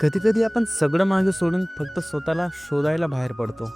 कधीकधी आपण सगळं मागे सोडून फक्त स्वतःला शोधायला बाहेर पडतो.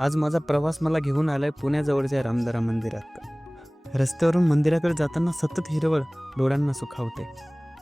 आज माझा प्रवास मला घेऊन आलाय पुण्याजवळच्या रामदरा मंदिरात. रस्त्यावरून मंदिराकडे जाताना सतत हिरवळ डोळ्यांना सुखावते.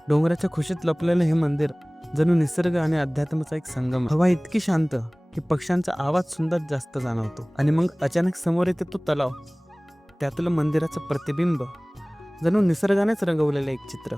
डोंगराच्या खुशीत लपलेलं हे मंदिर जणू निसर्ग आणि अध्यात्माचा एक संगम. हवा इतकी शांत की पक्ष्यांचा आवाज सुद्धा जास्त जाणवतो. आणि मग अचानक समोर येते तो तलाव. त्यातलं मंदिराचं प्रतिबिंब जणू निसर्गानेच रंगवलेलं एक चित्र.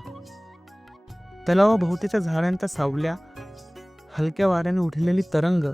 तलावाभोवतीच्या झाडांच्या सावल्या हलक्या वाऱ्याने उठलेली तरंग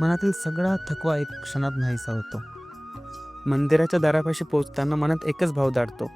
मनातील सगळा थकवा एक क्षणात नाहीसा होतो. मंदिराच्या दारापाशी पोचताना मनात एकच भाव दाटतो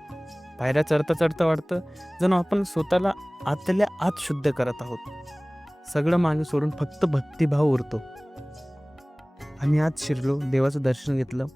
पायऱ्या चढता चढता वाटतं जणू आपण स्वतःला आतल्या आत शुद्ध करत आहोत. सगळं मागे सोडून फक्त भक्तिभाव उरतो. आम्ही आत शिरलो देवाचं दर्शन घेतलं.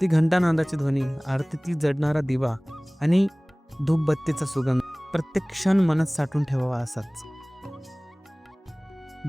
ती घंटानादाची ध्वनी आरतीतील जडणारा दिवा आणि धूपबत्तीचा सुगंध. प्रत्येक क्षण मनात साठवून ठेवावा असाच.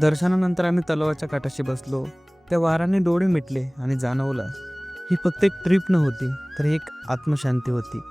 दर्शनानंतर आम्ही तलावाच्या काठाशी बसलो. त्या वाराने डोळे मिटले आणि जाणवलं ही फक्त एक ट्रिप न होती तर ही एक आत्मशांती होती.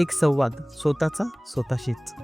एक संवाद स्वतःचा स्वतःशीच.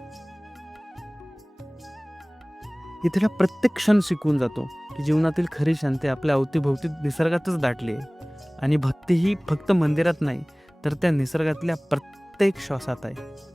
इथला प्रत्येक क्षण शिकवून जातो की जीवनातील खरी शांती आपल्या अवतीभोवती निसर्गातच दाटली आहे. आणि भक्ती ही फक्त मंदिरात नाही तर त्या निसर्गातल्या प्रत्येक श्वासात आहे.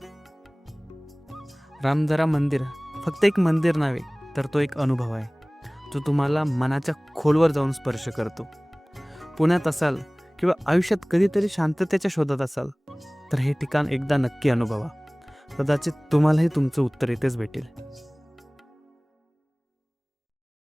रामदरा मंदिर फक्त एक मंदिर नव्हे तर तो एक अनुभव आहे. जो तुम्हाला मनाच्या खोलवर जाऊन स्पर्श करतो. पुण्यात असाल किंवा आयुष्यात कधीतरी शांततेच्या शोधात असाल तर हे ठिकाण एकदा नक्की अनुभवा. कदाचित तुम्हालाही तुमचं उत्तर इथेच भेटेल.